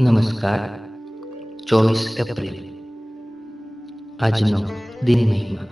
નમસ્કાર. ચોવીસ એપ્રિલ. આજનો દિન મહિમા.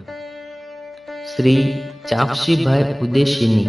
શ્રી ચાપસીભાઈ ઉદેશીની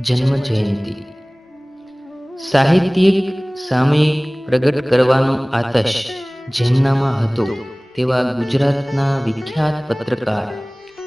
જન્મ જયંતિ સાહિત્યિક સામયિક પ્રગટ કરવાનો આતશ જેમનામાં હતો તેવા ગુજરાતના વિખ્યાત પત્રકાર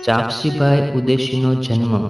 ચાપસીભાઈ ઉદેશીનો જન્મ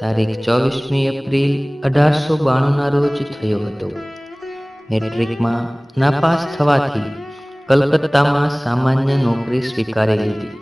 તારીખ ચોવીસમી એપ્રિલ અઢારસો બાણુંના રોજ થયો હતો. મેટ્રિકમાં નાપાસ થવાથી કલકત્તામાં સામાન્ય નોકરી સ્વીકારી લીધી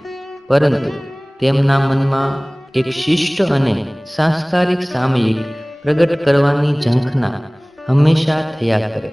પરંતુ તેમના મનમાં એક શિષ્ટ અને સાંસ્કારિક સામયિક પ્રગટ કરવાની ઝંખના હંમેશા થયા કરે.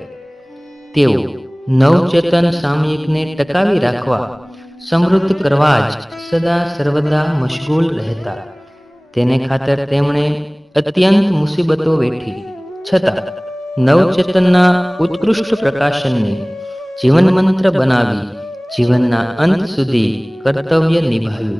તેઓ નવચેતન સામયિકને ટકાવી રાખવા સમૃદ્ધ કરવા જ સદા સર્વદા મશગુલ રહેતા. તેને ખાતર તેમણે અત્યંત મુસીબતો વેઠી. છતાં નવચેતનના ઉત્કૃષ્ટ પ્રકાશનને જીવન મંત્ર બનાવી જીવનના અંત સુધી કર્તવ્ય નિભાવ્યું.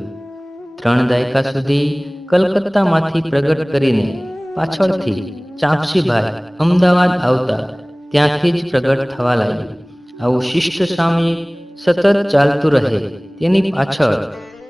ત્રણ દાયકા સુધી કલકત્તામાંથી પ્રગટ કરીને પાછળથી ચાપસીભાઈ અમદાવાદ આવતા ત્યાંથી જ પ્રગટ થવા લાગ્યું. આવું શિષ્ટ સામે સતત ચાલતું રહે તેની પાછળ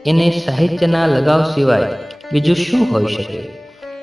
એને સાહિત્યના લગાવ સિવાય બીજું શું હોઈ શકે?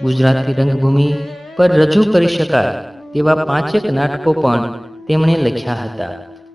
ગુજરાતી રંગભૂમિ પર રજૂ કરી શકાય. તેવા પાંચેક નાટકો પણ તેમણે લખ્યા હતા.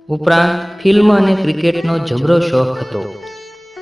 ઉપરાંત ફિલ્મ અને ક્રિકેટનો જબરો શોખ હતો.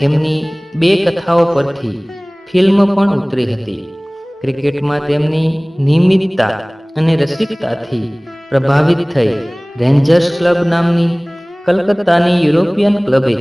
એમની બે કથાઓ પરથી ફિલ્મ પણ ઉતરી હતી. ક્રિકેટમાં તેમની નિયમિતતા અને રસિકતાથી પ્રભાવિત થઈ રેન્જર્સ ક્લબ નામની કલકત્તાની યુરોપિયન ક્લબે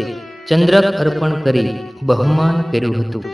ચંદ્રક અર્પણ કરી બહુમાન કર્યું હતું.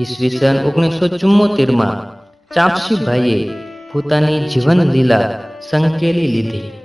ઈસવીસન ઓગણીસો ચુમ્મોતેરમાં ચાપસીભાઈએ પોતાની જીવન લીલા સંકેલી લીધી.